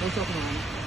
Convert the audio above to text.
都说不完。